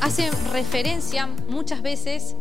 hace referencia muchas veces,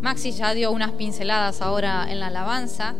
Maxi ya dio unas pinceladas ahora en la alabanza,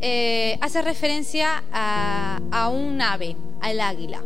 eh, hace referencia a, un ave, al águila.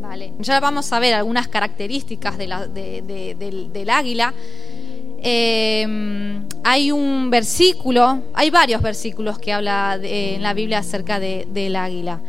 ¿vale? Ya vamos a ver algunas características del, águila. Eh, hay un versículo, hay varios versículos que habla en la Biblia acerca del águila.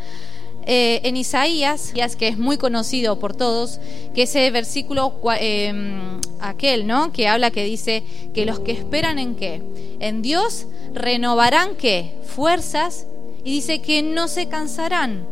Eh, en Isaías, que es muy conocido por todos, que ese versículo em, aquel, ¿no? Que habla que dice que los que esperan en qué? En Dios renovarán qué? Fuerzas y dice que no se cansarán,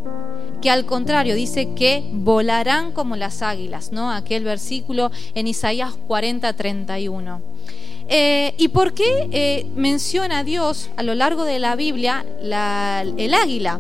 que al contrario dice que volarán como las águilas, ¿no? Aquel versículo en Isaías 40, 31. Eh, ¿Y por qué eh, menciona Dios a lo largo de la Biblia el águila?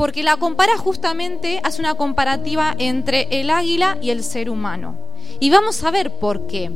Porque la compara justamente, hace una comparativa entre el águila y el ser humano. Y vamos a ver por qué.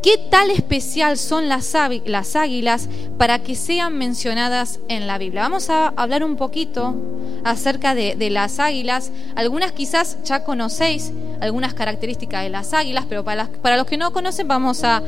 ¿Qué tal especial son las, las águilas para que sean mencionadas en la Biblia? Vamos a hablar un poquito acerca de, las águilas. Algunas quizás ya conocéis algunas características de las águilas, pero para, para los que no conocen vamos a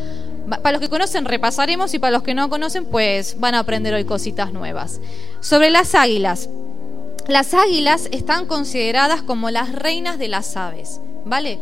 para los que conocen repasaremos y para los que no conocen pues van a aprender hoy cositas nuevas. Sobre las águilas, las águilas están consideradas como las reinas de las aves, ¿vale?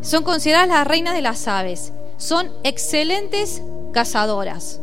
Son consideradas las reinas de las aves. Son excelentes cazadoras.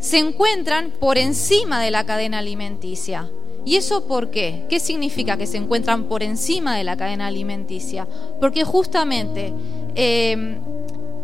Se encuentran por encima de la cadena alimenticia. ¿Y eso por qué? ¿Qué significa que se encuentran por encima de la cadena alimenticia? Porque justamente eh,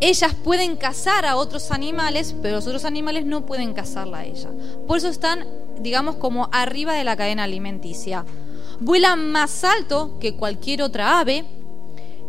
ellas pueden cazar a otros animales, pero los otros animales no pueden cazarla a ella. Por eso están digamos, como arriba de la cadena alimenticia. Vuelan más alto que cualquier otra ave.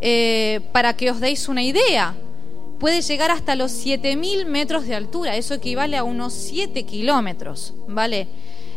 Eh, para que os deis una idea, puede llegar hasta los 7.000 metros de altura. Eso equivale a unos 7 kilómetros, ¿vale?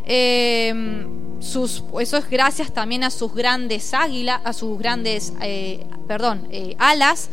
Eh, sus, eso es gracias también a sus grandes águilas, a sus grandes, eh, perdón, alas,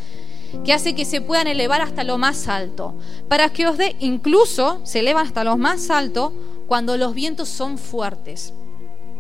que hace que se puedan elevar hasta lo más alto. Para que os dé, incluso se elevan hasta lo más alto cuando los vientos son fuertes.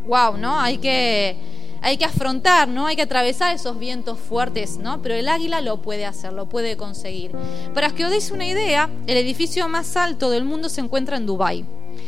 Wow, ¿no? Hay que, hay que afrontar, ¿no? Hay que atravesar esos vientos fuertes, ¿no? Pero el águila lo puede hacer, lo puede conseguir. Para que os deis una idea, el edificio más alto del mundo se encuentra en Dubái.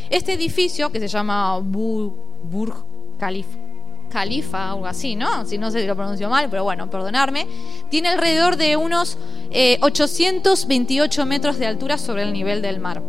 Este edificio, que se llama Burj Khalifa, Khalifa, algo así, ¿no? Si no sé si lo pronuncio mal, pero bueno, perdonarme. Tiene alrededor de unos 828 eh, metros de altura sobre el nivel del mar.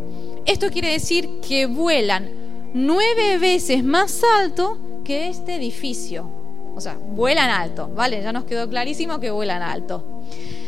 Esto quiere decir que vuelan nueve veces más alto que este edificio. O sea, vuelan alto, ¿vale? Ya nos quedó clarísimo que vuelan alto.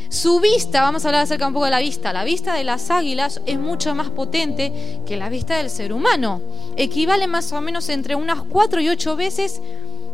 Su vista, vamos a hablar acerca un poco de la vista, la vista de las águilas es mucho más potente que la vista del ser humano. Equivale más o menos entre unas cuatro y ocho veces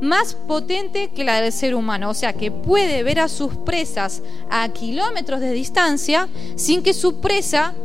más potente que la del ser humano. O sea que puede ver a sus presas a kilómetros de distancia sin que su presa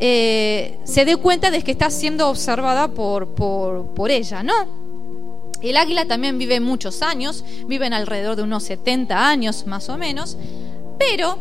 eh, se dé cuenta de que está siendo observada por, por, ella, ¿no? El águila también vive muchos años, viven alrededor de unos 70 años más o menos, pero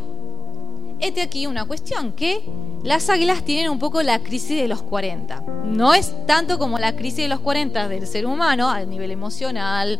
este aquí una cuestión, que las águilas tienen un poco la crisis de los 40. No es tanto como la crisis de los 40 del ser humano, a nivel emocional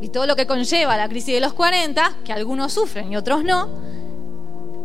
y todo lo que conlleva la crisis de los 40, que algunos sufren y otros no,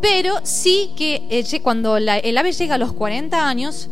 pero sí que eh, cuando el ave llega a los 40 años,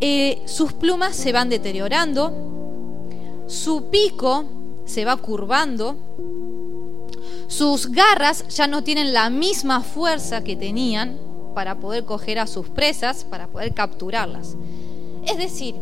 eh, sus plumas se van deteriorando, su pico se va curvando, sus garras ya no tienen la misma fuerza que tenían para poder coger a sus presas, para poder capturarlas. Es decir,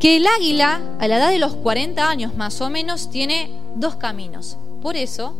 que el águila a la edad de los 40 años más o menos tiene dos caminos. Por eso,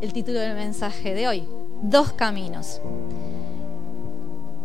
el título del mensaje de hoy, dos caminos.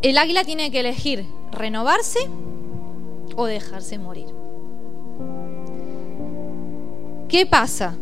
El águila tiene que elegir renovarse o dejarse morir. ¿Qué pasa?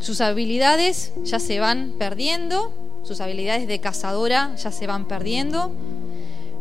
Sus habilidades ya se van perdiendo, sus habilidades de cazadora ya se van perdiendo,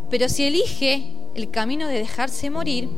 pero si elige el camino de dejarse morir,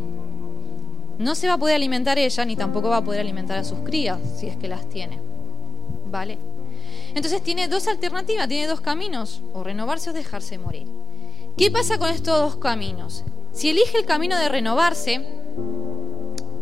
no se va a poder alimentar ella ni tampoco va a poder alimentar a sus crías, si es que las tiene. ¿Vale? Entonces tiene dos alternativas, tiene dos caminos, o renovarse o dejarse morir. ¿Qué pasa con estos dos caminos? Si elige el camino de renovarse,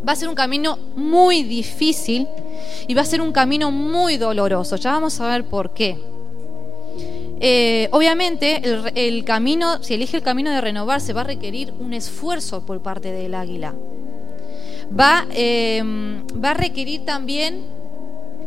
va a ser un camino muy difícil y va a ser un camino muy doloroso. Ya vamos a ver por qué. Eh, obviamente, el, camino, si elige el camino de renovarse, va a requerir un esfuerzo por parte del águila. Va, em, va a requerir también,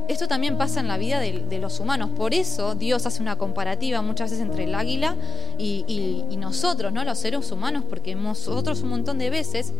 esto también pasa en la vida de, los humanos, por eso Dios hace una comparativa muchas veces entre el águila y, nosotros, ¿no? los seres humanos, porque nosotros un montón de veces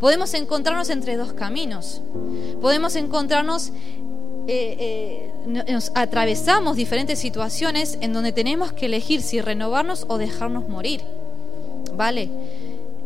podemos encontrarnos entre dos caminos. Podemos encontrarnos eh, eh, atravesamos diferentes situaciones en donde tenemos que elegir si renovarnos o dejarnos morir. ¿Vale?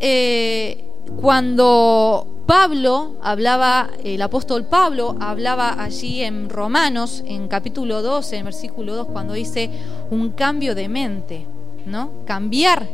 Eh, cuando Pablo hablaba, el apóstol Pablo hablaba allí en Romanos, en capítulo 12, en versículo 2, cuando dice un cambio de mente, ¿no? Cambiar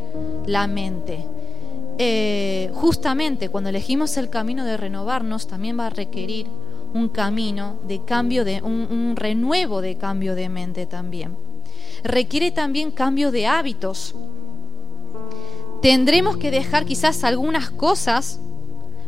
la mente. justamente cuando elegimos el camino de renovarnos, también va a requerir un camino de cambio de un, renuevo de cambio de mente también. Requiere también cambio de hábitos. Tendremos que dejar quizás algunas cosas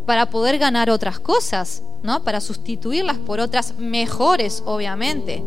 para poder ganar otras cosas, ¿no? Para sustituirlas por otras mejores, obviamente.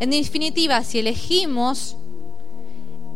En definitiva, si elegimos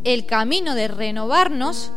el camino de renovarnos,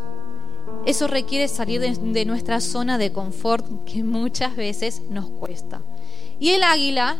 eso requiere salir de, nuestra zona de confort que muchas veces nos cuesta. Y el águila,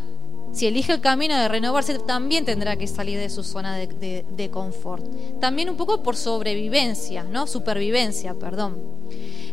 si elige el camino de renovarse, también tendrá que salir de su zona de, confort. También un poco por sobrevivencia, ¿no? Supervivencia, perdón.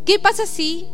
¿Qué pasa si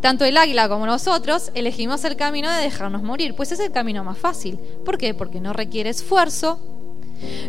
tanto el águila como nosotros elegimos el camino de dejarnos morir? Pues es el camino más fácil. ¿Por qué? Porque no requiere esfuerzo,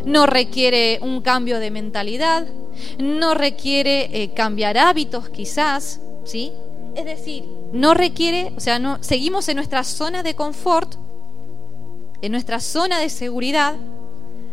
no requiere un cambio de mentalidad, no requiere eh, cambiar hábitos quizás, ¿sí? Es decir, no requiere, o sea, seguimos en nuestra zona de confort, en nuestra zona de seguridad,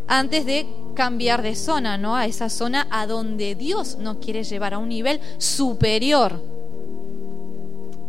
antes de cambiar de zona, ¿no? A esa zona a donde Dios nos quiere llevar a un nivel superior.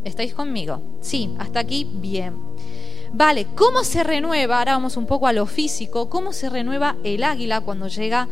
¿Estáis conmigo? Sí, hasta aquí bien. Vale, ¿cómo se renueva? Ahora vamos un poco a lo físico. ¿Cómo se renueva el águila cuando llega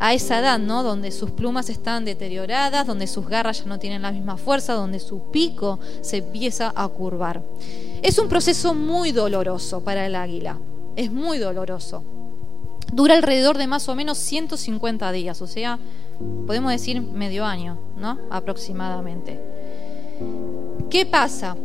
a esa edad, ¿no? Donde sus plumas están deterioradas, donde sus garras ya no tienen la misma fuerza, donde su pico se empieza a curvar. Es un proceso muy doloroso para el águila, es muy doloroso. Dura alrededor de más o menos 150 días, o sea, podemos decir medio año, ¿no? Aproximadamente. ¿Qué pasa?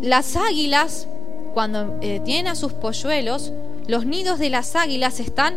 Las águilas, cuando eh, tienen a sus polluelos, los nidos de las águilas están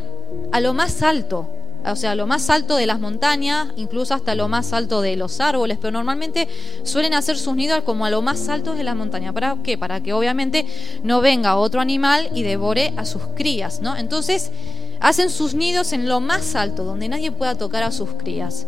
a lo más alto, o sea, lo más alto de las montañas, incluso hasta lo más alto de los árboles, pero normalmente suelen hacer sus nidos como a lo más alto de la montaña. ¿Para qué? Para que obviamente no venga otro animal y devore a sus crías, ¿no? Entonces, hacen sus nidos en lo más alto, donde nadie pueda tocar a sus crías.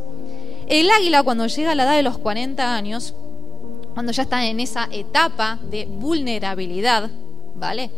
El águila, cuando llega a la edad de los 40 años, cuando ya está en esa etapa de vulnerabilidad, ¿vale?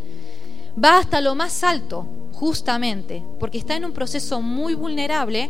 Va hasta lo más alto, justamente porque está en un proceso muy vulnerable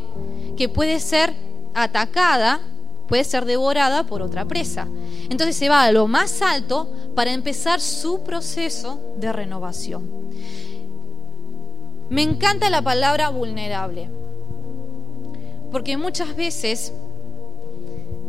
que puede ser atacada, puede ser devorada por otra presa. Entonces se va a lo más alto para empezar su proceso de renovación. Me encanta la palabra vulnerable, porque muchas veces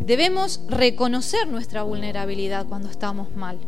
debemos reconocer nuestra vulnerabilidad cuando estamos mal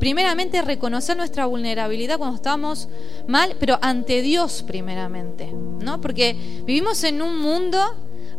primeramente reconocer nuestra vulnerabilidad cuando estamos mal, pero ante Dios primeramente, ¿no? Porque vivimos en un mundo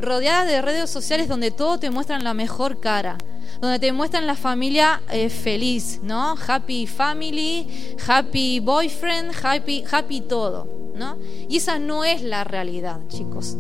rodeado de redes sociales donde todo te muestran la mejor cara, donde te muestran la familia eh, feliz, ¿no? Happy family, happy boyfriend, happy, happy todo, ¿no? Y esa no es la realidad, chicos.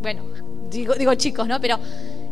bueno, digo, digo chicos, ¿no? Pero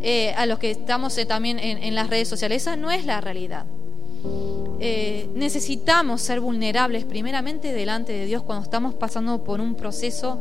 eh, a los que estamos eh, también en las redes sociales, esa no es la realidad. Eh, necesitamos ser vulnerables primeramente delante de Dios cuando estamos pasando por un proceso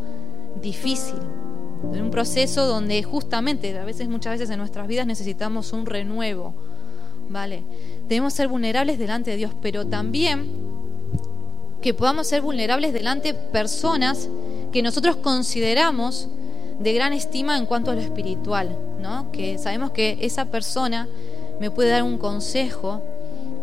difícil, un proceso donde justamente, a veces, muchas veces en nuestras vidas necesitamos un renuevo, ¿vale? Debemos ser vulnerables delante de Dios, pero también que podamos ser vulnerables delante de personas que nosotros consideramos de gran estima en cuanto a lo espiritual, ¿no? Que sabemos que esa persona me puede dar un consejo,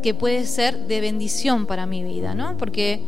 que puede ser de bendición para mi vida, ¿no? Porque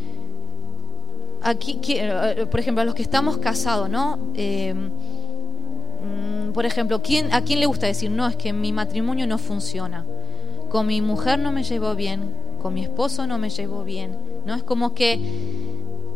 aquí, eh, por ejemplo, a los que estamos casados, ¿no? Eh, mm, por ejemplo, ¿quién, ¿a quién le gusta decir, no, es que mi matrimonio no funciona? Con mi mujer no me llevo bien, con mi esposo no me llevo bien, ¿no? Es como que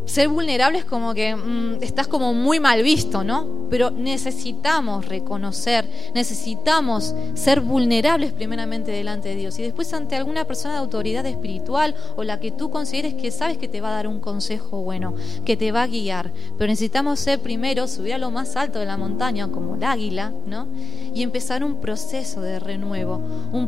ser vulnerable es como que mm, estás como muy mal visto, ¿no? Pero necesitamos reconocer, necesitamos ser vulnerables primeramente delante de Dios y después ante alguna persona de autoridad espiritual o la que tú consideres que sabes que te va a dar un consejo bueno, que te va a guiar. Pero necesitamos ser primero, subir a lo más alto de la montaña como el águila, ¿no? Y empezar un proceso de renuevo, un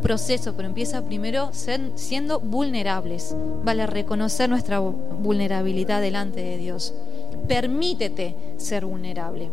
proceso, pero empieza primero siendo vulnerables, ¿vale? Reconocer nuestra vulnerabilidad delante de Dios. Permítete ser vulnerable.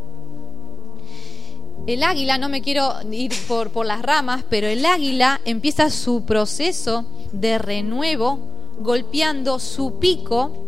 El águila, no me quiero ir por, por las ramas, pero el águila empieza su proceso de renuevo golpeando su pico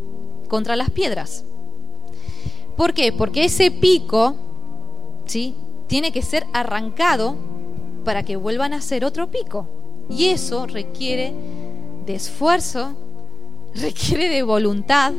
contra las piedras. ¿Por qué? Porque ese pico, ¿sí? Tiene que ser arrancado para que vuelvan a ser otro pico. Y eso requiere de esfuerzo, requiere de voluntad,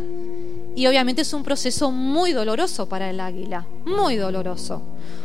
y obviamente es un proceso muy doloroso para el águila, muy doloroso.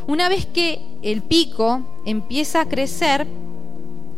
Una vez que el pico empieza a crecer,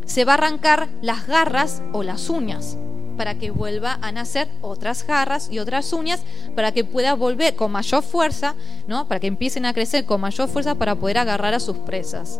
se va a arrancar las garras o las uñas para que vuelva a nacer otras garras y otras uñas para que pueda volver con mayor fuerza, ¿no? Para que empiecen a crecer con mayor fuerza para poder agarrar a sus presas.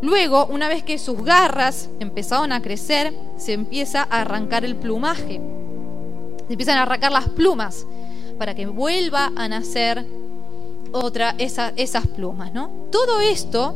Luego, una vez que sus garras empezaron a crecer, se empieza a arrancar el plumaje. Se empiezan a arrancar las plumas para que vuelva a nacer otra, esas plumas, ¿no? Todo esto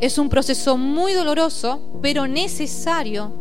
es un proceso muy doloroso, pero necesario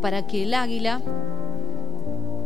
para que el águila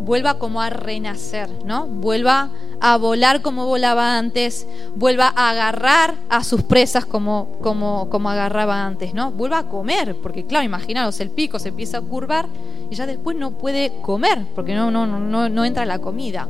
vuelva como a renacer, ¿no? Vuelva a volar como volaba antes, vuelva a agarrar a sus presas como, como, como agarraba antes, ¿no? Vuelva a comer, porque claro, imaginaros, el pico se empieza a curvar y ya después no puede comer, porque no, no, no, no entra la comida.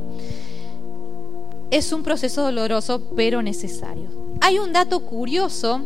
Es un proceso doloroso, pero necesario. Hay un dato curioso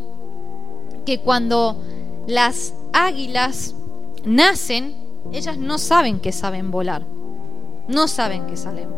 que cuando las águilas nacen, ellas no saben que saben volar. No saben que,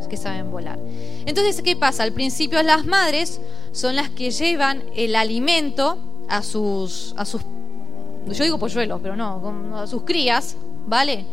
que saben volar. Entonces, ¿qué pasa? Al principio las madres son las que llevan el alimento a sus, a sus yo digo polluelos, pero no, a sus crías, ¿vale?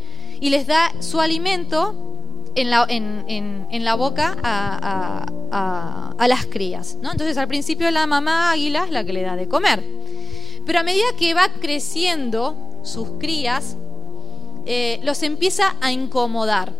Y les da su alimento en la, en, en, la boca a, a, a, las crías, ¿no? Entonces al principio la mamá águila es la que le da de comer. Pero a medida que va creciendo sus crías, eh, los empieza a incomodar.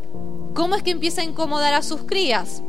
¿Cómo es que empieza a incomodar a sus crías?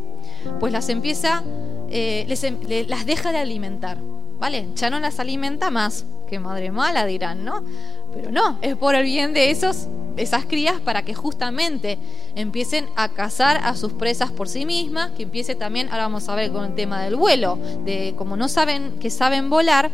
Pues las empieza, eh, les, em, las deja de alimentar, ¿vale? Ya no las alimenta más. Qué madre mala dirán, ¿no? Pero no, es por el bien de esos, esas crías para que justamente empiecen a cazar a sus presas por sí mismas, que empiece también, ahora vamos a ver con el tema del vuelo, de como no saben que saben volar,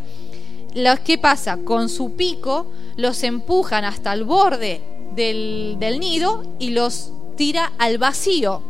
los, ¿qué pasa? Con su pico los empujan hasta el borde del, del nido y los tira al vacío.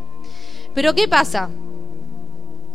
Pero ¿qué pasa?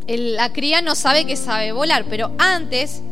la cría no sabe que sabe volar, pero antes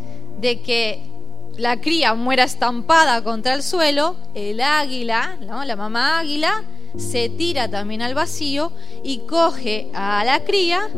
de que la cría muera estampada contra el suelo, el águila, la mamá águila, se tira también al vacío y coge a la cría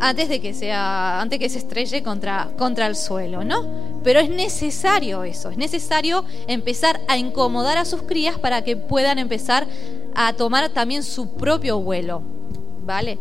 antes de que sea antes que se estrelle contra, contra el suelo, ¿no? Pero es necesario eso, es necesario empezar a incomodar a sus crías para que puedan empezar a tomar también su propio vuelo, ¿vale?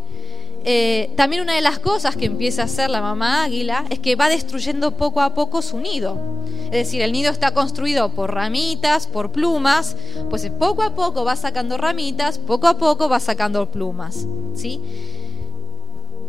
Eh, también una de las cosas que empieza a hacer la mamá águila es que va destruyendo poco a poco su nido. Es decir, el nido está construido por ramitas, por plumas, pues poco a poco va sacando ramitas, poco a poco va sacando plumas. ¿sí?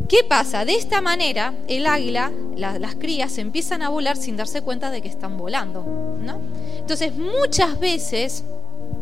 ¿Qué pasa? De esta manera, el águila, las crías, empiezan a volar sin darse cuenta de que están volando. ¿no? Entonces, muchas veces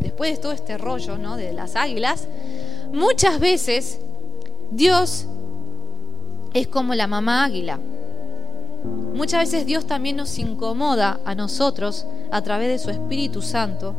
después de todo este rollo ¿no? de las águilas, muchas veces Dios es como la mamá águila. Muchas veces Dios también nos incomoda a nosotros a través de su Espíritu Santo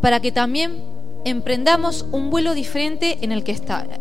para que también emprendamos un vuelo diferente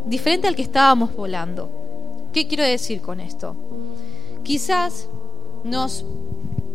diferente al que estábamos volando. ¿Qué quiero decir con esto? Quizás nos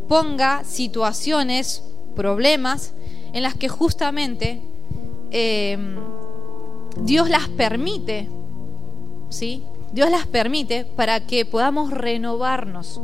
ponga situaciones, problemas en las que justamente eh, Dios las permite, Dios las permite para que podamos renovarnos,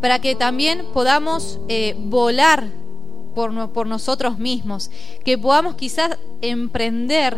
para que también podamos eh, volar por, nosotros mismos, que podamos quizás emprender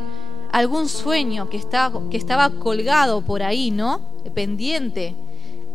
algún sueño que estaba colgado por ahí, ¿no? Pendiente,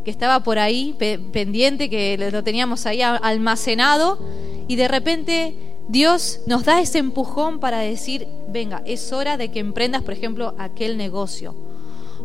que estaba por ahí, pendiente, que lo teníamos ahí almacenado, y de repente Dios nos da ese empujón para decir, venga, es hora de que emprendas, por ejemplo, aquel negocio.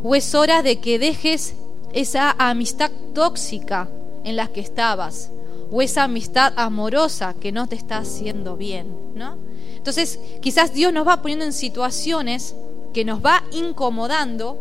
O es hora de que dejes esa amistad tóxica en la que estabas. O esa amistad amorosa que no te está haciendo bien, ¿no? Entonces, quizás Dios nos va poniendo en situaciones que nos va incomodando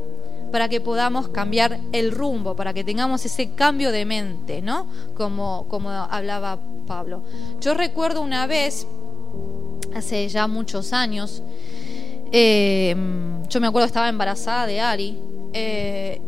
para que podamos cambiar el rumbo, para que tengamos ese cambio de mente, ¿no? Como, como hablaba Pablo. Yo recuerdo una vez, hace ya muchos años, eh, yo me acuerdo que estaba embarazada de Ari. Eh,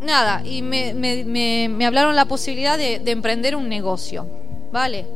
nada, y me, me, hablaron la posibilidad de, de emprender un negocio, ¿vale?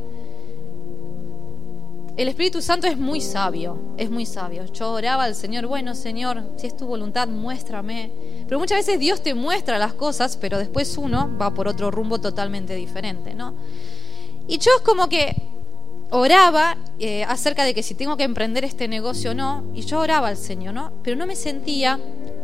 El Espíritu Santo es muy sabio, es muy sabio. Yo oraba al Señor, bueno Señor, si es tu voluntad, muéstrame. Pero muchas veces Dios te muestra las cosas, pero después uno va por otro rumbo totalmente diferente, ¿no? Y yo es como que oraba eh, acerca de que si tengo que emprender este negocio o no, y yo oraba al Señor, ¿no? Pero no me sentía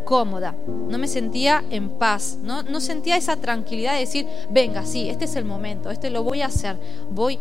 cómoda, no me sentía en paz, no, no sentía esa tranquilidad de decir, venga, sí, este es el momento, este lo voy a hacer, voy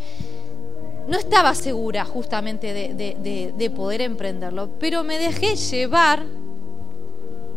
no estaba segura justamente de, poder emprenderlo, pero me dejé llevar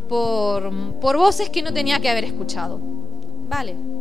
por, por voces que no tenía que haber escuchado. Vale.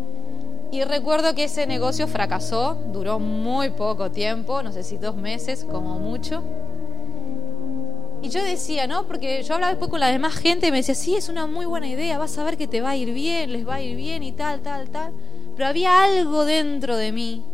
Y recuerdo que ese negocio fracasó, duró muy poco tiempo, no sé si dos meses como mucho. Y yo decía, ¿no? Porque yo hablaba después con la demás gente y me decía, sí, es una muy buena idea, vas a ver que te va a ir bien, les va a ir bien y tal, tal, tal. Pero había algo dentro de mí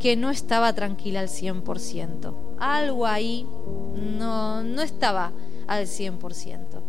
que no estaba tranquila al 100%. Algo ahí no, no estaba al 100%.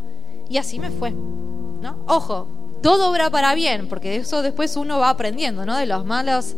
Y así me fue. ¿no? Ojo, todo obra para bien, porque de eso después uno va aprendiendo, ¿no? De las malas,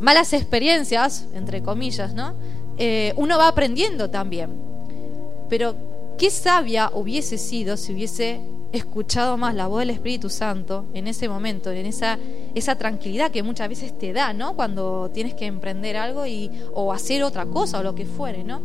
malas experiencias, entre comillas, ¿no? Eh, uno va aprendiendo también. Pero qué sabia hubiese sido si hubiese escuchado más la voz del Espíritu Santo en ese momento, en esa, esa tranquilidad que muchas veces te da, ¿no? Cuando tienes que emprender algo y, o hacer otra cosa o lo que fuere, ¿no?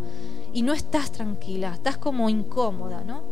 Y no estás tranquila, estás como incómoda, ¿no?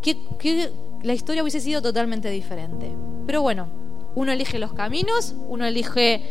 Que, la historia hubiese sido totalmente diferente. Pero bueno, uno elige los caminos, uno elige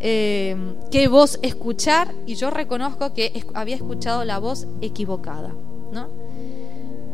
eh, qué voz escuchar y yo reconozco que había escuchado la voz equivocada, ¿no?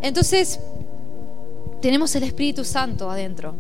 Entonces, tenemos el Espíritu Santo adentro.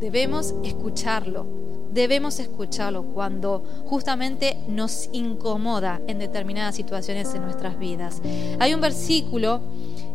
Debemos escucharlo. Debemos escucharlo cuando justamente nos incomoda en determinadas situaciones en nuestras vidas. Hay un versículo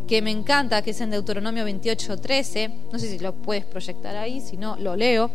que me encanta, que es en Deuteronomio 28, 13. No sé si lo puedes proyectar ahí, si no, lo leo.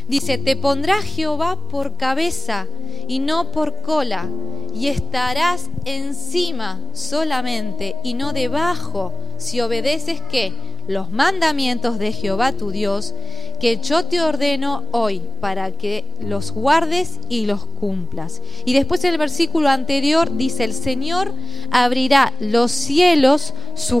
Dice, te pondrá Jehová por cabeza y no por cola, y estarás encima solamente y no debajo, si obedeces que los mandamientos de Jehová tu Dios, que yo te ordeno hoy para que los guardes y los cumplas. Y después el versículo anterior dice, el Señor abrirá los cielos, su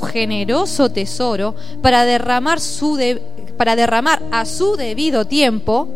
generoso tesoro, para derramar, su para derramar a su debido tiempo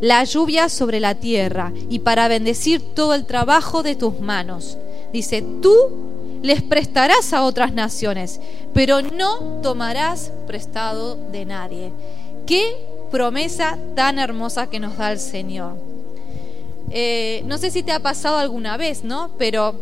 la lluvia sobre la tierra y para bendecir todo el trabajo de tus manos. Dice, tú les prestarás a otras naciones, pero no tomarás prestado de nadie. Qué promesa tan hermosa que nos da el Señor. Eh, no sé si te ha pasado alguna vez, ¿no? Pero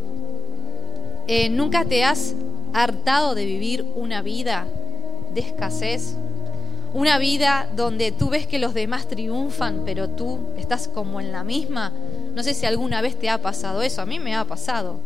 eh, nunca te has hartado de vivir una vida de escasez, una vida donde tú ves que los demás triunfan, pero tú estás como en la misma. No sé si alguna vez te ha pasado eso, a mí me ha pasado.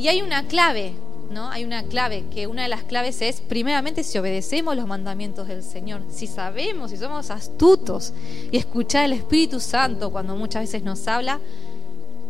Y hay una clave, ¿no? Hay una clave, que una de las claves es, primeramente, si obedecemos los mandamientos del Señor, si sabemos, si somos astutos y escuchar el Espíritu Santo cuando muchas veces nos habla,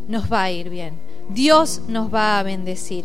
nos va a ir bien. Dios nos va a bendecir.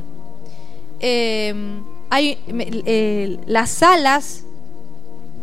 Em, hay las alas,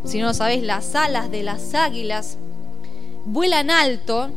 si no lo sabéis, las alas de las águilas vuelan alto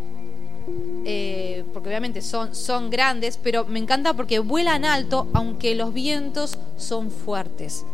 eh, porque obviamente son, son grandes, pero me encanta porque vuelan alto aunque los vientos son fuertes.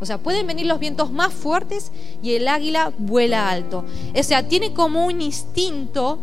O sea, pueden venir los vientos más fuertes y el águila vuela alto. O sea, tiene como un instinto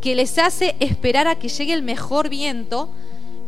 que les hace esperar a que llegue el mejor viento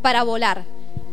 para volar.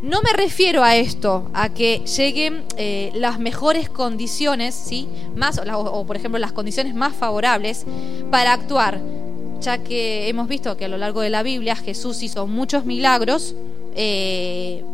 No me refiero a esto, a que lleguen eh, las mejores condiciones, ¿sí? Más, o, por ejemplo las condiciones más favorables para actuar, ya que hemos visto que a lo largo de la Biblia Jesús hizo muchos milagros eh,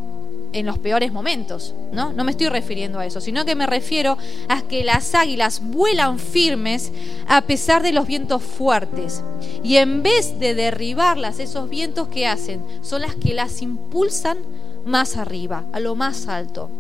en los peores momentos, ¿no? No me estoy refiriendo a eso, sino que me refiero a que las águilas vuelan firmes a pesar de los vientos fuertes. Y en vez de derribarlas, esos vientos que hacen son las que las impulsan más arriba, a lo más alto.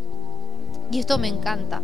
Y esto me encanta,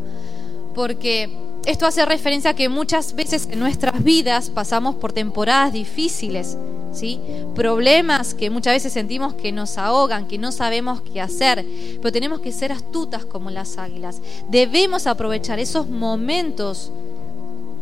porque esto hace referencia a que muchas veces en nuestras vidas pasamos por temporadas difíciles, ¿sí? Problemas que muchas veces sentimos que nos ahogan, que no sabemos qué hacer, pero tenemos que ser astutas como las águilas. Debemos aprovechar esos momentos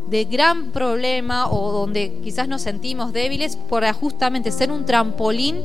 de gran problema o donde quizás nos sentimos débiles para justamente ser un trampolín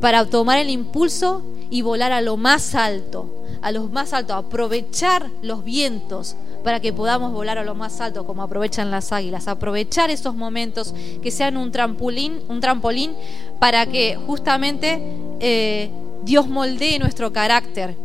para tomar el impulso y volar a lo más alto, a lo más alto, aprovechar los vientos para que podamos volar a lo más alto como aprovechan las águilas, aprovechar esos momentos que sean un trampolín, un trampolín para que justamente eh, Dios moldee nuestro carácter.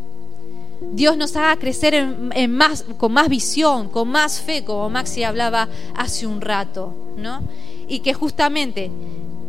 Dios nos haga crecer en, más, con más visión, con más fe, como Maxi hablaba hace un rato, ¿no? Y que justamente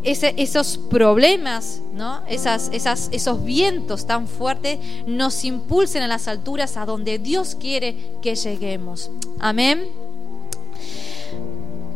esos problemas, esos vientos tan fuertes nos impulsen a las alturas a donde Dios quiere que lleguemos. Amén.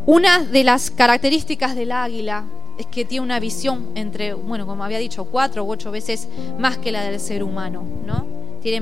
Una de las características del águila es que tiene una visión entre, bueno, como había dicho, cuatro u ocho veces más que la del ser humano, ¿no? Tiene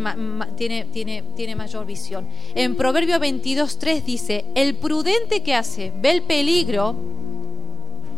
mayor visión. En Proverbio 22.3 dice, el prudente que hace ve el peligro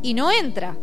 y no entra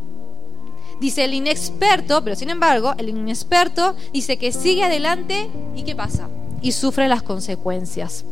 Dice el inexperto, pero sin embargo, el inexperto dice que sigue adelante y ¿qué pasa? Y sufre las consecuencias.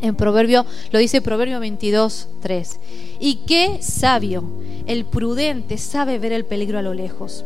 En Proverbio, lo dice Proverbio 22, 3. Y qué sabio, el prudente sabe ver el peligro a lo lejos.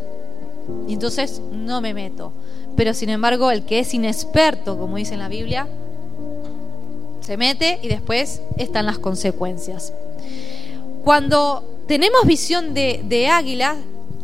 Y entonces no me meto. Pero sin embargo, el que es inexperto, como dice en la Biblia, se mete y después están las consecuencias. Cuando tenemos visión de, de águila,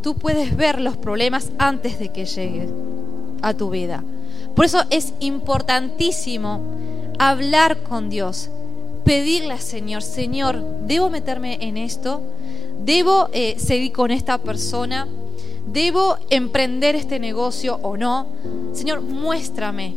tú puedes ver los problemas antes de que lleguen a tu vida. Por eso es importantísimo hablar con Dios, pedirle al Señor, Señor, ¿debo meterme en esto? ¿Debo eh, seguir con esta persona? ¿Debo emprender este negocio o no? Señor, muéstrame,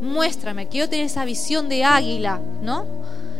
muéstrame, quiero tener esa visión de águila, ¿no?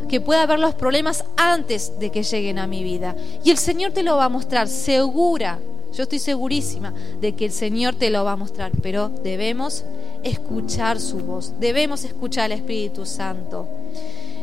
Que pueda ver los problemas antes de que lleguen a mi vida. Y el Señor te lo va a mostrar, segura, yo estoy segurísima de que el Señor te lo va a mostrar, pero debemos escuchar su voz, debemos escuchar al Espíritu Santo.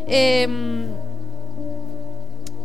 Em,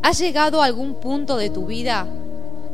¿Has llegado a algún punto de tu vida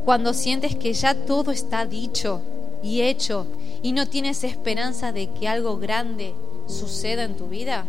cuando sientes que ya todo está dicho y hecho y no tienes esperanza de que algo grande suceda en tu vida?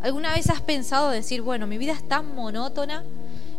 ¿Alguna vez has pensado decir, bueno, mi vida es tan monótona,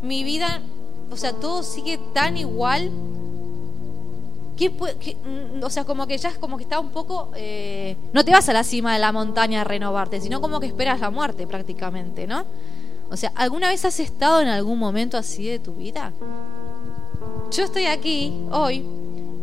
mi vida, o sea, todo sigue tan igual Mm, o sea, como que ya es como que está un poco... Eh, no te vas a la cima de la montaña a renovarte, sino como que esperas la muerte prácticamente, ¿no? O sea, ¿alguna vez has estado en algún momento así de tu vida? Yo estoy aquí hoy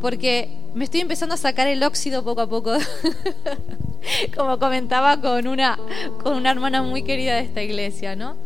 porque me estoy empezando a sacar el óxido poco a poco. como comentaba con una, con una hermana muy querida de esta iglesia, ¿no?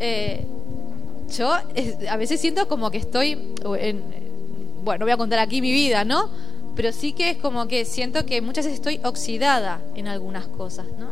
Eh, yo a veces siento como que estoy bueno, no voy a contar aquí mi vida, ¿no? Pero sí que es como que siento que muchas veces estoy oxidada en algunas cosas, ¿no?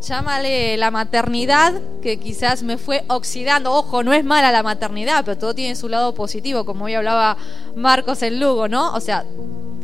Llámale la maternidad, que quizás me fue oxidando. Ojo, no es mala la maternidad, pero todo tiene su lado positivo, como hoy hablaba Marcos en Lugo, ¿no? O sea,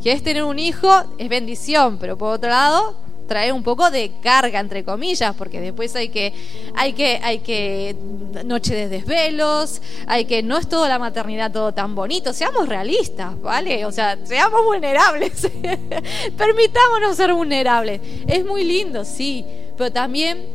quieres tener un hijo, es bendición, pero por otro lado, trae un poco de carga entre comillas porque después hay que hay que hay que noche de desvelos hay que no es toda la maternidad todo tan bonito. Seamos realistas vale o sea seamos vulnerables. Permitámonos ser vulnerables. Es muy lindo sí pero también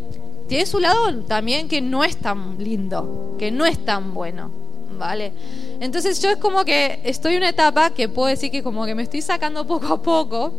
tiene su lado también que no es tan lindo que no es tan bueno vale entonces yo es como que estoy en una etapa que puedo decir que como que me estoy sacando poco a poco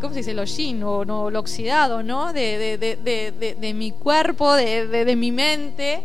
¿cómo se dice? Lo yin o no, lo oxidado, ¿no? De, de, mi cuerpo, de, mi mente.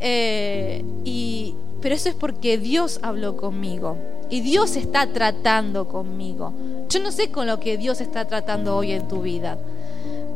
Eh, y, pero eso es porque Dios habló conmigo y Dios está tratando conmigo. Yo no sé con lo que Dios está tratando hoy en tu vida,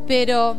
pero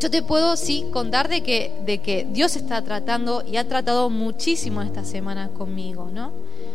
yo te puedo sí contar de que, de que Dios está tratando y ha tratado muchísimo esta semana conmigo, ¿no?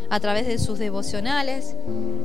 A través de sus devocionales,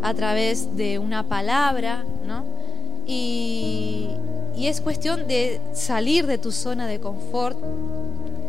a través de una palabra, ¿no? Y, y es cuestión de salir de tu zona de confort,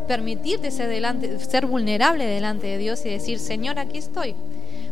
permitirte ser, delante, ser vulnerable delante de Dios y decir, Señor, aquí estoy.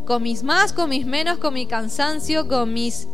Con mis más, con mis menos, con mi cansancio, con mis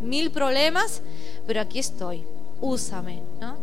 mil problemas, pero aquí estoy. Úsame, ¿no?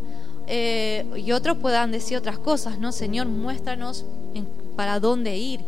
Eh, y otros puedan decir otras cosas, ¿no? Señor, muéstranos para dónde ir,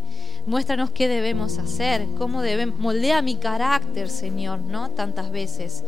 muéstranos qué debemos hacer, cómo debemos, moldea mi carácter, Señor, ¿no? Tantas veces.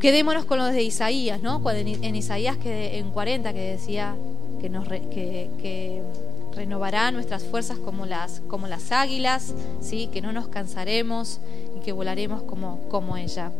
Quedémonos con los de Isaías, ¿no? en, Isaías que en 40 que decía que, nos que, renovará nuestras fuerzas como las, como las águilas, ¿sí? que no nos cansaremos y que volaremos como, como ella.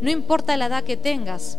No importa la edad que tengas,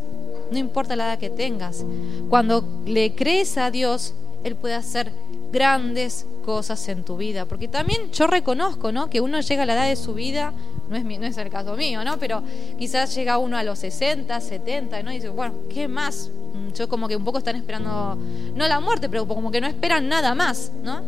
no importa la edad que tengas, cuando le crees a Dios, Él puede hacer grandes cosas en tu vida. Porque también yo reconozco, ¿no? Que uno llega a la edad de su vida no es, no es el caso mío, ¿no? Pero quizás llega uno a los 60, 70, ¿no? Y dice, bueno, ¿qué más? Mm, yo como que un poco están esperando, no la muerte, pero como que no esperan nada más, ¿no?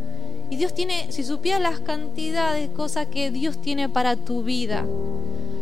Y Dios tiene, si supieras las cantidades de cosas que Dios tiene para tu vida,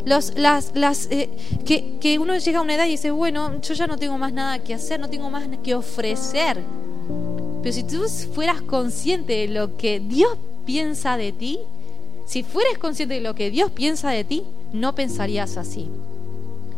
los, las, las, eh, que, que uno llega a una edad y dice, bueno, yo ya no tengo más nada que hacer, no tengo más que ofrecer. Pero si tú fueras consciente de lo que Dios piensa de ti, si fueres consciente de lo que Dios piensa de ti, no pensarías así.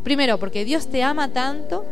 Primero, porque Dios te ama tanto.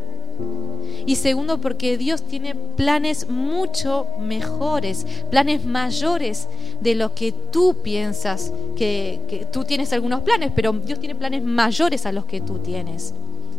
Y segundo, porque Dios tiene planes mucho mejores, planes mayores de lo que tú piensas, que, tú tienes algunos planes, pero Dios tiene planes mayores a los que tú tienes.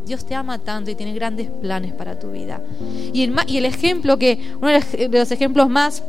Dios te ama tanto y tiene grandes planes para tu vida. Y el, y el ejemplo que, uno de los ejemplos más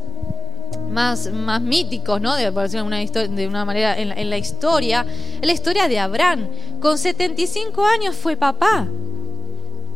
más, más míticos, ¿no? De, por decirlo de una, de una manera, en la, en la historia, es la historia de Abraham. Con 75 años fue papá.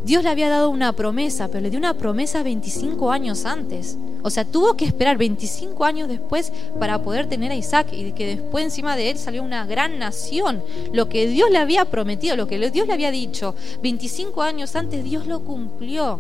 Dios le había dado una promesa, pero le dio una promesa 25 años antes. O sea, tuvo que esperar 25 años después para poder tener a Isaac y que después encima de él salió una gran nación. Lo que Dios le había prometido, lo que Dios le había dicho, 25 años antes Dios lo cumplió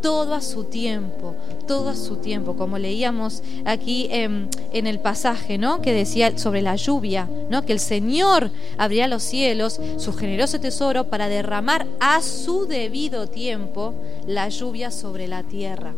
todo a su tiempo, todo a su tiempo, como leíamos aquí en, el pasaje, ¿no? Que decía sobre la lluvia, ¿no? Que el Señor abría los cielos, su generoso tesoro, para derramar a su debido tiempo la lluvia sobre la tierra.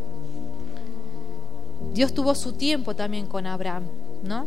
Dios tuvo su tiempo también con Abraham, ¿no?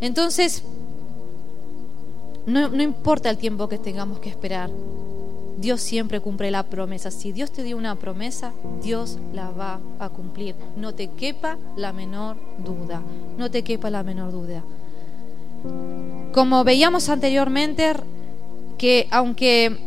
Entonces, no, importa el tiempo que tengamos que esperar, Dios siempre cumple la promesa. Si Dios te dio una promesa, Dios la va a cumplir. No te quepa la menor duda. No te quepa la menor duda. Como veíamos anteriormente, que aunque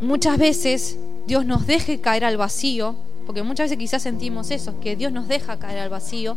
muchas veces Dios nos deje caer al vacío, porque muchas veces quizás sentimos eso, que Dios nos deja caer al vacío,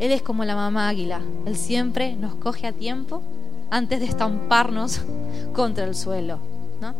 Él es como la mamá águila. Él siempre nos coge a tiempo antes de estamparnos contra el suelo. ¿no?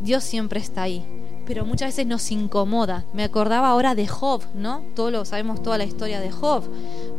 Dios siempre está ahí, pero muchas veces nos incomoda. Me acordaba ahora de Job, ¿no? Todos lo sabemos toda la historia de Job.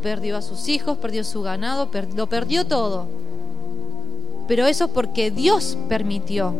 Perdió a sus hijos, perdió su ganado, lo perdió todo. Pero eso porque Dios permitió.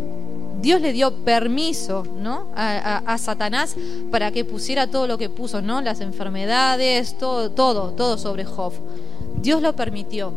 Dios le dio permiso, ¿no? A, Satanás para que pusiera todo lo que puso, ¿no? Las enfermedades, todo, todo, todo sobre Job. Dios lo permitió.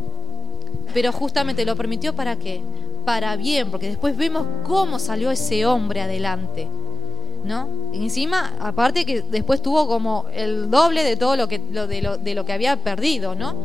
Pero justamente lo permitió para qué? para bien, porque después vemos cómo salió ese hombre adelante. ¿No? encima, aparte que después tuvo como el doble de todo lo que, lo, de, lo, de lo que había perdido, ¿no?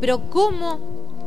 Pero cómo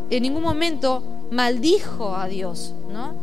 en ningún momento maldijo a Dios, ¿no?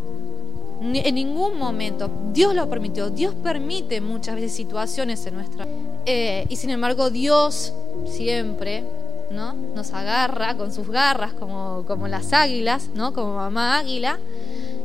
En ningún momento. Dios lo permitió. Dios permite muchas veces situaciones en nuestra... Eh, y sin embargo Dios siempre ¿no? Nos agarra con sus garras como, como las águilas, ¿no? Como mamá águila,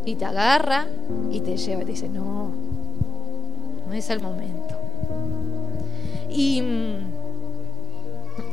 y te agarra y te lleva y te dice, no, no es el momento. Y,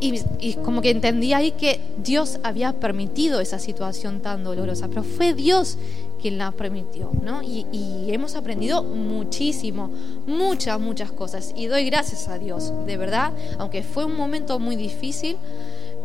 y, como que entendí ahí que Dios había permitido esa situación tan dolorosa, pero fue Dios quien la permitió, ¿no? Y, y, hemos aprendido muchísimo, muchas, muchas cosas. Y doy gracias a Dios, de verdad, aunque fue un momento muy difícil,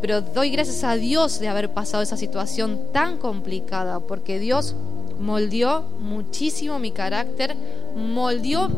pero doy gracias a Dios de haber pasado esa situación tan complicada, porque Dios moldeó muchísimo mi carácter, moldeó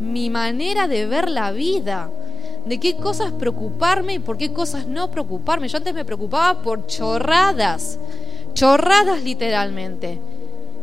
mi manera de ver la vida, de qué cosas preocuparme y por qué cosas no preocuparme. Yo antes me preocupaba por chorradas, chorradas literalmente.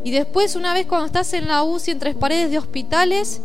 Y después, una vez cuando estás en la UCI, en tres paredes de hospitales,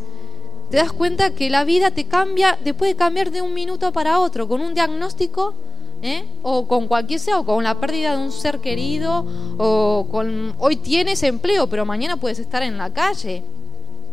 te das cuenta que la vida te cambia, te puede cambiar de un minuto para otro, con un diagnóstico, ¿eh? o con cualquier sea, o con la pérdida de un ser querido, o con hoy tienes empleo, pero mañana puedes estar en la calle.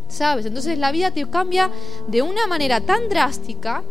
¿Sabes? Entonces la vida te cambia de una manera tan drástica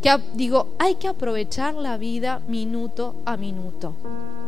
que digo, hay que aprovechar la vida minuto a minuto.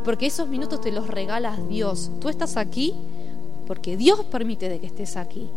Porque esos minutos te los regalas Dios. Tú estás aquí porque Dios permite de que estés aquí.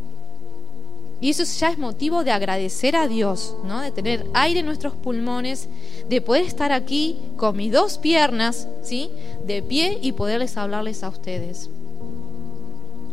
Y eso ya es motivo de agradecer a Dios, ¿no? De tener aire en nuestros pulmones, de poder estar aquí con mis dos piernas, ¿sí? De pie y poderles hablarles a ustedes.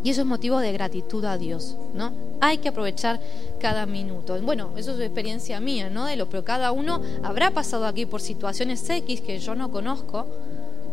Y eso es motivo de gratitud a Dios, ¿no? Hay que aprovechar cada minuto. Bueno, eso es experiencia mía, ¿no? De lo, pero cada uno habrá pasado aquí por situaciones X que yo no conozco,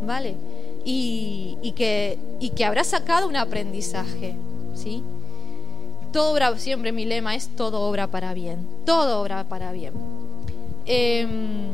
¿vale? Y, y que, y que habrá sacado un aprendizaje, ¿sí? Todo obra, siempre mi lema es todo obra para bien, todo obra para bien. Em,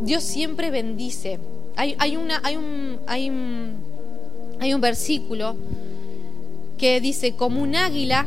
Dios siempre bendice. Hay, hay, una, hay, un, hay, un, hay un versículo que dice, como un águila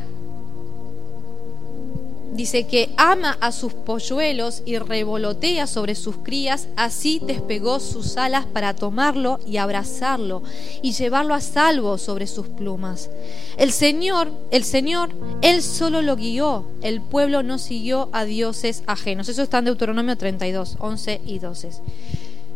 Dice que ama a sus polluelos y revolotea sobre sus crías, así despegó sus alas para tomarlo y abrazarlo y llevarlo a salvo sobre sus plumas. El Señor, el Señor, Él solo lo guió, el pueblo no siguió a dioses ajenos. Eso está en Deuteronomio 32, 11 y 12.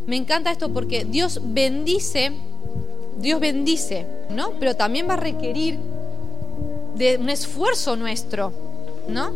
Me encanta esto porque Dios bendice, Dios bendice, ¿no? Pero también va a requerir de un esfuerzo nuestro, ¿no?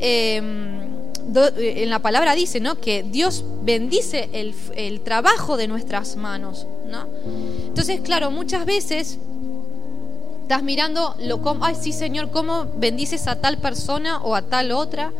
Em, en la palabra dice, ¿no? Que Dios bendice el, trabajo de nuestras manos, ¿no? Entonces, claro, muchas veces estás mirando lo como, ay, sí, Señor, cómo bendices a tal persona o a tal otra,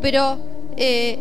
pero eh,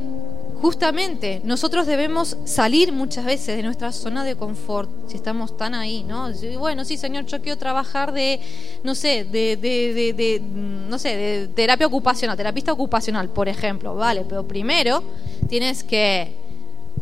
justamente nosotros debemos salir muchas veces de nuestra zona de confort, si estamos tan ahí, ¿no? Bueno, sí, señor, yo quiero trabajar de, no sé, de, de, de, no sé, de terapia ocupacional, terapista ocupacional, por ejemplo, ¿vale? Pero primero tienes que...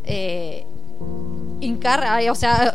Eh, o sea,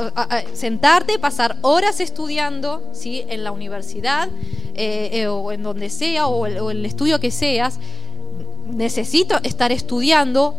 sentarte, pasar horas estudiando, ¿sí? En la universidad eh, eh, o en donde sea, o el estudio que seas, necesito estar estudiando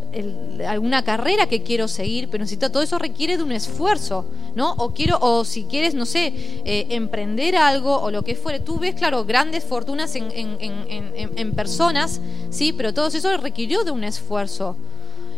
alguna carrera que quiero seguir, pero necesito todo eso requiere de un esfuerzo, ¿no? O quiero, o si quieres, no sé, eh, emprender algo o lo que fuere. Tú ves, claro, grandes fortunas en, en, personas, sí, pero todo eso requirió de un esfuerzo.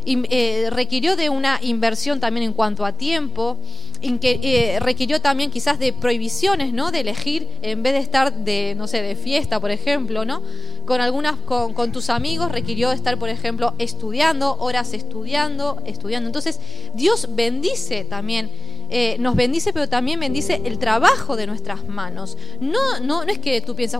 Y, eh, requirió de una inversión también en cuanto a tiempo, en eh, requirió también quizás de prohibiciones, ¿no? De elegir en vez de estar de, no sé, de fiesta, por ejemplo, ¿no? Con algunas, con, tus amigos requirió estar, por ejemplo, estudiando, horas estudiando, estudiando. Entonces, Dios bendice también. Eh, nos bendice, pero también bendice el trabajo de nuestras manos. No, no, no es que tú piensas,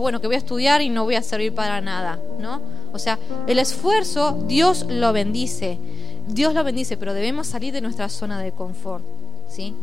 bueno, que voy a estudiar y no voy a servir para nada, ¿no? O sea, el esfuerzo, Dios lo bendice. Dios lo bendice, pero debemos salir de nuestra zona de confort, ¿sí?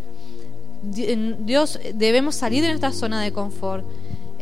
Dios, debemos salir de nuestra zona de confort.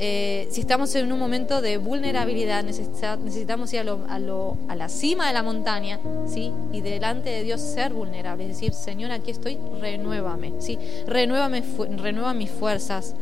Eh, si estamos en un momento de vulnerabilidad, necesitamos ir a, lo, a, la cima de la montaña, ¿sí? Y delante de Dios ser vulnerable, es decir, Señor, aquí estoy, renuévame, ¿sí? Renuévame, renueva mis fuerzas.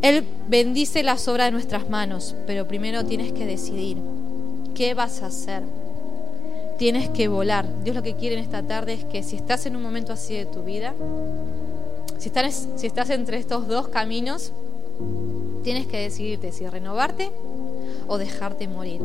Él bendice las obras de nuestras manos, pero primero tienes que decidir qué vas a hacer tienes que volar. Dios lo que quiere en esta tarde es que si estás en un momento así de tu vida, si estás, si estás entre estos dos caminos, tienes que decidirte si renovarte o dejarte morir.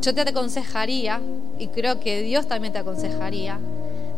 Yo te aconsejaría, y creo que Dios también te aconsejaría,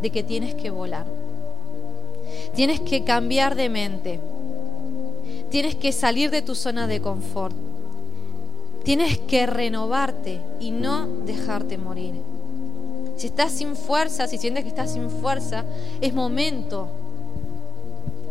de que tienes que volar. Tienes que cambiar de mente. Tienes que salir de tu zona de confort. Tienes que renovarte y no dejarte morir. Si estás sin fuerza, si sientes que estás sin fuerza, es momento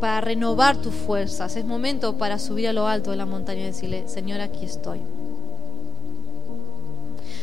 para renovar tus fuerzas, es momento para subir a lo alto de la montaña y decirle, Señor, aquí estoy.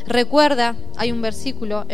Recuerda, hay un versículo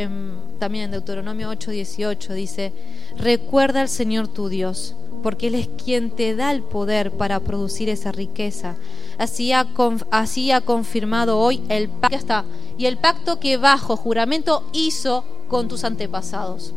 también en Deuteronomio 8:18, dice, recuerda al Señor tu Dios, porque Él es quien te da el poder para producir esa riqueza. Así ha, así ha confirmado hoy el pacto, y el pacto que bajo juramento hizo con tus antepasados.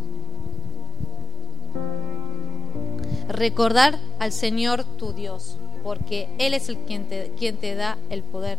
Recordar al Señor tu Dios, porque Él es el quien te, quien te da el poder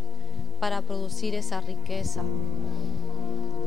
para producir esa riqueza.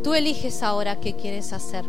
Tú eliges ahora qué quieres hacer.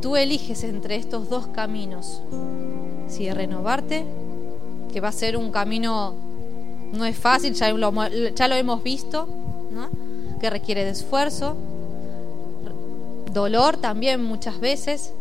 Tú eliges entre estos dos caminos. Si renovarte, que va a ser un camino, no es fácil, ya lo, ya lo hemos visto, que requiere de esfuerzo, dolor también muchas veces.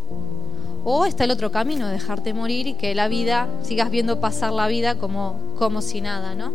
O está el otro camino, dejarte morir y que la vida, sigas viendo pasar la vida como, como si nada, ¿no?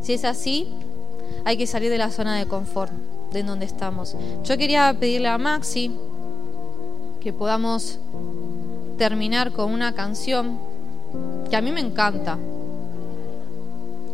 Si es así, hay que salir de la zona de confort, de donde estamos. Yo quería pedirle a Maxi que podamos terminar con una canción que a mí me encanta.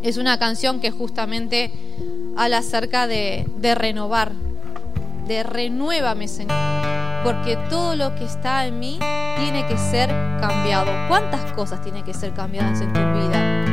Es una canción que justamente habla acerca de, de renovar, de renuévame, Señor, porque todo lo que está en mí tiene que ser cambiado. ¿Cuántas cosas tienen que ser cambiadas en tu vida?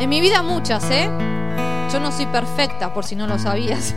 En mi vida muchas, ¿eh? Yo no soy perfecta, por si no lo sabías.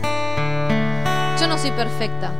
Yo no soy perfecta.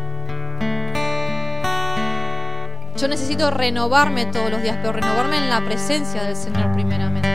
Yo necesito renovarme todos los días, pero renovarme en la presencia del Señor primeramente,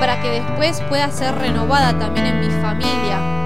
para que después pueda ser renovada también en mi familia,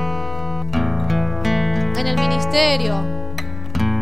en ministerio,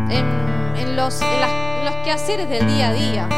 en, los, en los quehaceres del día a día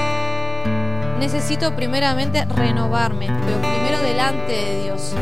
necesito primeramente renovarme, pero primero delante de Dios.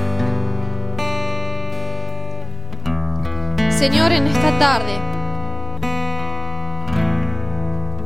Señor, en esta tarde,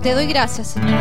te doy gracias, Señor,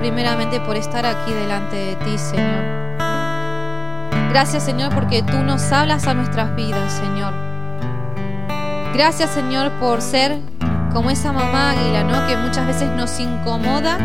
primeramente por estar aquí delante de ti, Señor. Gracias, Señor, porque tú nos hablas a nuestras vidas, Señor. Gracias, Señor, por ser como esa mamá águila, ¿no? Que muchas veces nos incomoda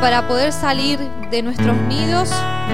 para poder salir de nuestros nidos,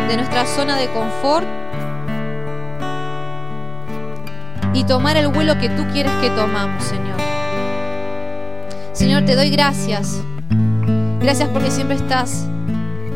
de nuestra zona de confort y tomar el vuelo que tú quieres que tomamos, Señor. Señor, te doy gracias. Gracias porque siempre estás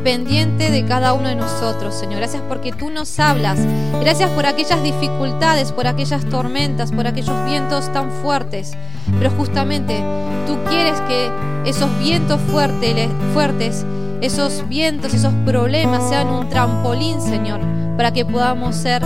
pendiente de cada uno de nosotros, Señor. Gracias porque tú nos hablas. Gracias por aquellas dificultades, por aquellas tormentas, por aquellos vientos tan fuertes. Pero justamente tú quieres que esos vientos fuertes, fuertes esos vientos, esos problemas sean un trampolín, Señor, para que podamos ser,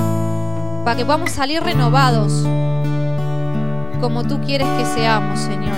para que podamos salir renovados como tú quieres que seamos, Señor.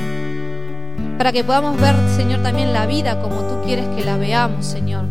Para que podamos ver, Señor, también la vida como tú quieres que la veamos, Señor.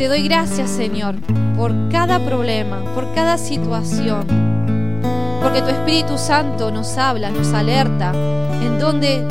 Te doy gracias, Señor, por cada problema, por cada situación. Porque tu Espíritu Santo nos habla, nos alerta en donde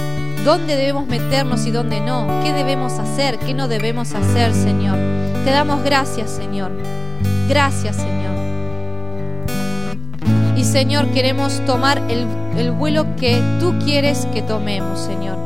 dónde debemos meternos y dónde no, qué debemos hacer, qué no debemos hacer, Señor. Te damos gracias, Señor. Gracias, Señor. Y Señor, queremos tomar el, el vuelo que tú quieres que tomemos, Señor.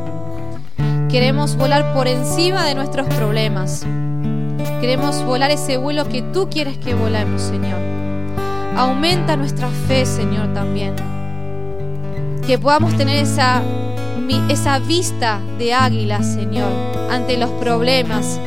Queremos volar por encima de nuestros problemas. Queremos volar ese vuelo que tú quieres que volemos, Señor. Aumenta nuestra fe, Señor, también. Que podamos tener esa esa vista de águila, Señor, ante los problemas.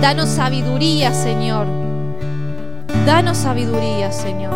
Danos sabiduría, Señor. Danos sabiduría, Señor,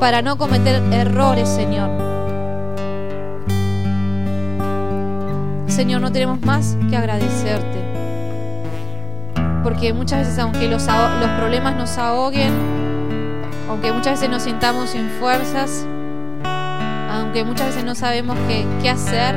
para no cometer errores, Señor. Señor, no tenemos más que agradecerte. Porque muchas veces, aunque los, los problemas nos ahoguen, aunque muchas veces nos sintamos sin fuerzas, aunque muchas veces no sabemos qué, qué hacer,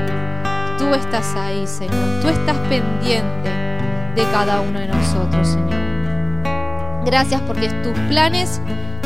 tú estás ahí, Señor. Tú estás pendiente de cada uno de nosotros, Señor. Gracias porque tus planes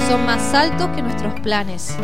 son más altos que nuestros planes.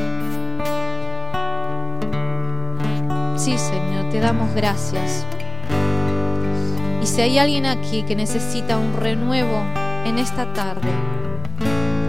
Sí, Señor, te damos gracias. Si hay alguien aquí que necesita un renuevo en esta tarde,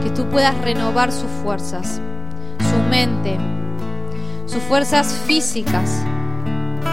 que tú puedas renovar sus fuerzas, su mente, sus fuerzas físicas,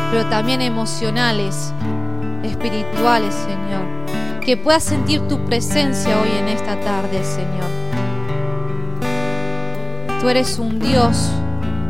pero también emocionales, espirituales, Señor. Que puedas sentir tu presencia hoy en esta tarde, Señor. Tú eres un Dios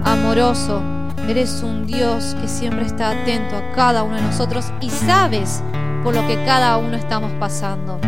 amoroso Eres un Dios que siempre está atento a cada uno de nosotros y sabes por lo que cada uno estamos pasando.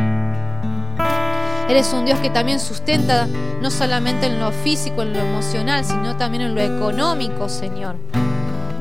Eres un Dios que también sustenta no solamente en lo físico, en lo emocional, sino también en lo económico, Señor.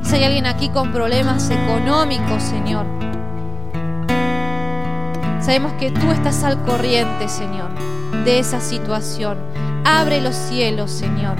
Si hay alguien aquí con problemas económicos, Señor, sabemos que tú estás al corriente, Señor, de esa situación. Abre los cielos, Señor.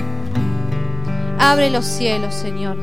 Abre los cielos, Señor.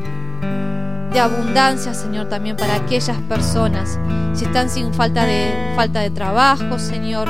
De abundancia, Señor, también para aquellas personas. Si están sin falta de, falta de trabajo, Señor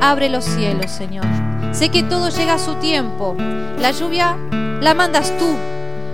Abre los cielos, Señor. Sé que todo llega a su tiempo. La lluvia la mandas tú,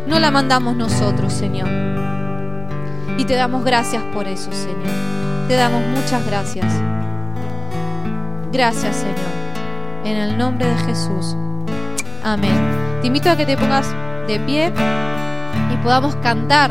no la mandamos nosotros, Señor. Y te damos gracias por eso, Señor. Te damos muchas gracias. Gracias, Señor. En el nombre de Jesús. Amén. Te invito a que te pongas de pie y podamos cantar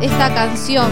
esta canción.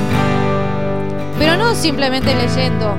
Pero no simplemente leyendo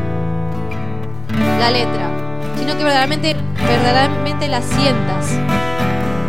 la letra, sino que verdaderamente, verdaderamente la sientas,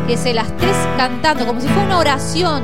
que se la estés cantando como si fuera una oración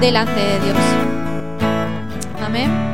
delante de Dios. Amén.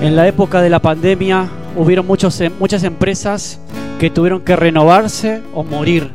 En la época de la pandemia hubieron muchos, muchas empresas que tuvieron que renovarse o morir.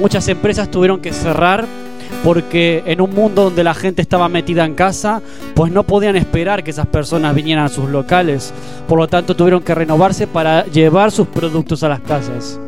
Muchas empresas tuvieron que cerrar porque en un mundo donde la gente estaba metida en casa, pues no podían esperar que esas personas vinieran a sus locales. Por lo tanto, tuvieron que renovarse para llevar sus productos a las casas.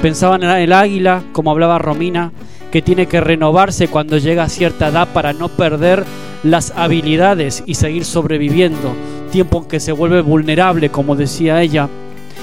Pensaban en el águila, como hablaba Romina, que tiene que renovarse cuando llega a cierta edad para no perder las habilidades y seguir sobreviviendo. Tiempo en que se vuelve vulnerable, como decía ella.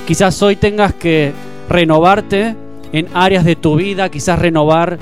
Quizás hoy tengas que renovarte en áreas de tu vida, quizás renovar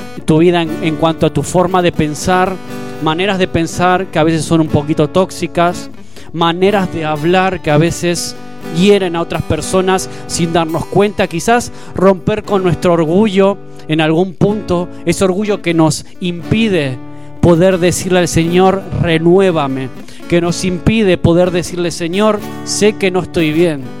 tu vida en, cuanto a tu forma de pensar, maneras de pensar que a veces son un poquito tóxicas, maneras de hablar que a veces hieren a otras personas sin darnos cuenta, quizás romper con nuestro orgullo en algún punto, ese orgullo que nos impide poder decirle al Señor, renuévame, que nos impide poder decirle, Señor, sé que no estoy bien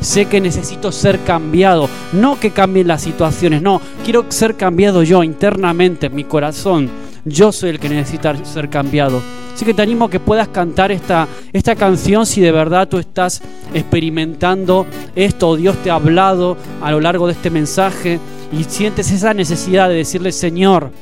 sé que necesito ser cambiado. No que cambien las situaciones, no, quiero ser cambiado yo internamente, en mi corazón. Yo soy el que necesita ser cambiado. Así que te animo a que puedas cantar esta, esta canción si de verdad tú estás experimentando esto Dios te ha hablado a lo largo de este mensaje y sientes esa necesidad de decirle, Señor,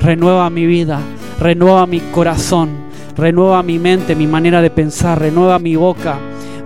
renueva mi vida, renueva mi corazón, renueva mi mente, mi manera de pensar, renueva mi boca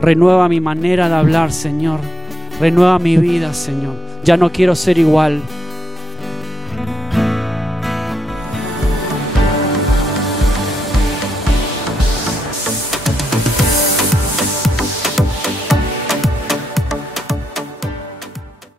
Renueva mi manera de hablar, Señor. Renueva mi vida, Señor. Ya no quiero ser igual.